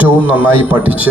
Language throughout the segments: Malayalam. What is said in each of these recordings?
ഏറ്റവും നന്നായി പഠിച്ച്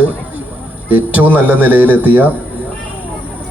ഏറ്റവും നല്ല നിലയിലെത്തിയ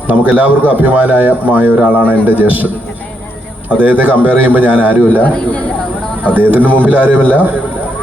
നമുക്കെല്ലാവർക്കും അഭിമാനമായ ഒരാളാണ് എന്റെ ജ്യേഷ്ഠൻ. അദ്ദേഹത്തെ കമ്പയർ ചെയ്യുമ്പോൾ ഞാൻ ആരുമില്ല. അദ്ദേഹത്തിന്റെ മുമ്പിൽ ആരുമില്ല.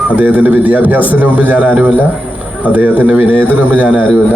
അദ്ദേഹത്തിന്റെ വിദ്യാഭ്യാസത്തിന്റെ മുമ്പിൽ ഞാൻ ആരുമില്ല. അദ്ദേഹത്തിന്റെ വിനയത്തിന് മുമ്പിൽ ഞാൻ ആരുമില്ല.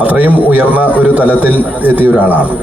അത്രയും ഉയർന്ന ഒരു തലത്തിൽ എത്തിയ ഒരാളാണ്.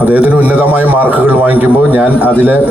അദ്ദേഹത്തിന് ഉന്നതമായ മാർക്കുകൾ വാങ്ങിക്കുമ്പോൾ ഞാൻ അതിലെ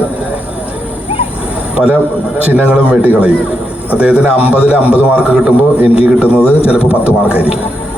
പല ചിഹ്നങ്ങളും വെട്ടിക്കളയും. അദ്ദേഹത്തിന് അമ്പതിൽ അമ്പത് മാർക്ക് കിട്ടുമ്പോൾ എനിക്ക് കിട്ടുന്നത് ചിലപ്പോൾ പത്ത് മാർക്കായിരിക്കും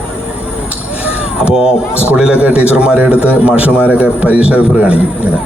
അപ്പോൾ സ്കൂളിലൊക്കെ ടീച്ചർമാരെ എടുത്ത് മാഷുമാരൊക്കെ പരീക്ഷ പേപ്പർ കാണിക്കും ഇങ്ങനെ.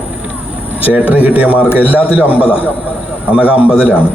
ചേട്ടന് കിട്ടിയ മാർക്ക് എല്ലാത്തിലും അമ്പതാ. അന്നൊക്കെ അമ്പതിലാണ്.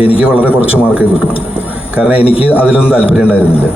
എനിക്ക് വളരെ കുറച്ച് മാർക്കേ കിട്ടും. കാരണം എനിക്ക് അതിലൊന്നും താല്പര്യം ഉണ്ടായിരുന്നില്ല.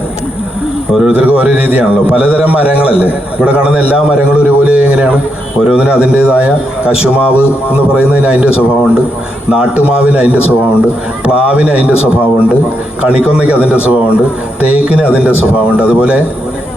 ഓരോരുത്തർക്കും ഓരോ രീതിയാണല്ലോ. പലതരം മരങ്ങളല്ലേ? ഇവിടെ കാണുന്ന എല്ലാ മരങ്ങളും ഒരുപോലെ എങ്ങനെയാണ്? ഓരോന്നിനും അതിന്റെതായ കശുമാവ് എന്ന് പറയുന്നതിന് അതിന്റെ സ്വഭാവമുണ്ട്. നാട്ടുമാവിന് അതിന്റെ സ്വഭാവമുണ്ട്. പ്ലാവിന് അതിന്റെ സ്വഭാവമുണ്ട്. കണിക്കൊന്നയ്ക്ക് അതിന്റെ സ്വഭാവമുണ്ട്. തേക്കിന് അതിന്റെ സ്വഭാവമുണ്ട്. അതുപോലെ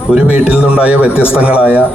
ഒരു വീട്ടിൽ നിന്നുണ്ടായ വ്യത്യസ്തങ്ങളായ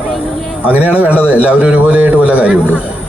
അങ്ങനെയാണ് വേണ്ടത്. എല്ലാവരും ഒരുപോലെയായിട്ട് പല കാര്യമുണ്ട്.